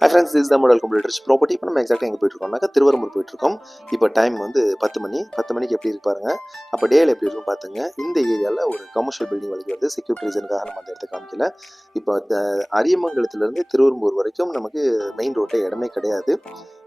Hi friends is the model computers property இப்போ நம்ம எக்ஸாக்டாக எங்கே போயிட்டுருக்கோம்னாக்கா திருவரம்பூர் போயிட்டுருக்கோம். இப்போ டைம் வந்து பத்து மணி. பத்து மணிக்கு எப்படி இருப்பாருங்க அப்போ டேல எப்படி இருக்கும் பார்த்துங்க இந்த ஏரியாவில் ஒரு கமர்ஷியல் பில்டிங் வரைக்கும் வருது. செக்யூரிட்டி ரீசனுக்காக நம்ம அந்த இடத்த காமிக்கல. இப்போ த- அரியமங்கலத்துலேருந்து திருவரம்பூர் வரைக்கும் நமக்கு மெயின் ரோட்டில் இடமே கிடையாது.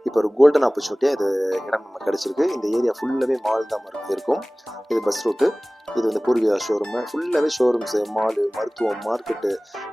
இப்போ ஒரு கோல்டன் ஆப்பர்ச்சுனிட்டியாக இது இடம் நம்ம கிடச்சிருக்கு. இந்த ஏரியா ஃபுல்லாகவே மால் தான் இருக்கும் இது பஸ் ரூட்டு இது வந்து பூர்விகா ஷோரூமு ஃபுல்லாகவே ஷோரூம்ஸு மாலு மருத்துவம் மார்க்கெட்டு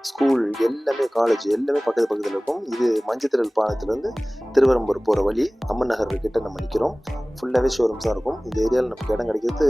ஸ்கூல் எல்லாமே காலேஜ் எல்லாமே பக்கத்து பக்கத்தில் இருக்கும். இது மஞ்சத்திரல் பாலத்துலேருந்து திருவரம்பூர் போகிற வழி அம்மன் நகர் கிட்ட நம்ம நிற்கிறோம் ஃபுல்லாகவே ஷோரூம்ஸாக இருக்கும். இந்த ஏரியாவில் நமக்கு இடம் கிடைக்கிறது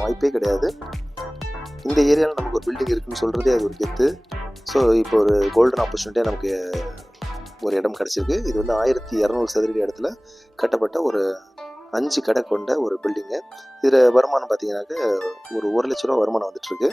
வாய்ப்பே கிடையாது. இந்த ஏரியாவில் நமக்கு ஒரு பில்டிங் இருக்குன்னு சொல்கிறதே அது ஒரு கெத்து. ஸோ இப்போ ஒரு கோல்டன் ஆப்பர்ச்சுனிட்டியாக நமக்கு ஒரு இடம் கிடச்சிருக்கு. இது வந்து ஆயிரத்தி இரநூறு சதுரடி இடத்துல கட்டப்பட்ட ஒரு அஞ்சு கடை கொண்ட ஒரு பில்டிங்கு இதில் வருமானம் பார்த்தீங்கன்னாக்க ஒரு ஒரு லட்ச ரூபா வருமானம் வந்துட்டுருக்கு.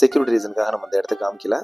செக்யூரிட்டி ரீசனுக்காக நம்ம அந்த இடத்த காமிக்கல.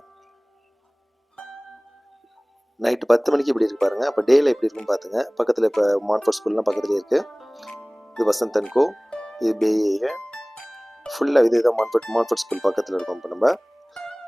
நைட்டு பத்து மணிக்கு இப்படி இருக்கு பாருங்க. அப்போ டேயில் எப்படி இருக்குன்னு பார்த்துங்க பக்கத்தில் இப்போ மான்ஃபோர்ட் ஸ்கூல்லாம் பக்கத்துலேயே இருக்குது இது வசந்த் அண்ட் கோ. இது பேஏ ஃபுல்லாக இது இதான் மான்ஃபோர்ட் மான்ஃபோர்ட் ஸ்கூல் பக்கத்தில் இருக்கோம் இப்போ நம்ம.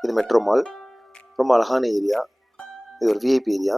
இது மெட்ரோ மால் ரொம்ப அழகான ஏரியா இது ஒரு விஐபி ஏரியா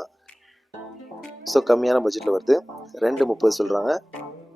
ஸோ கம்மியான பட்ஜெட்டில் வருது. ரெண்டு முப்பது சொல்கிறாங்க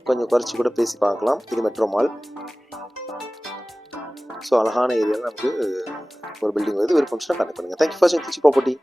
கொஞ்சம் குறைச்சி கூட பேசி பார்க்கலாம். இது மெட்ரோ மால் ஸோ அழகான ஏரியாவில் நமக்கு ஒரு பில்டிங் வருது. விருப்பம் கான்டெக்ட் பண்ணுங்கள் தேங்க்யூ ஃபார் வாட்சிங் ப்ராப்பர்ட்டி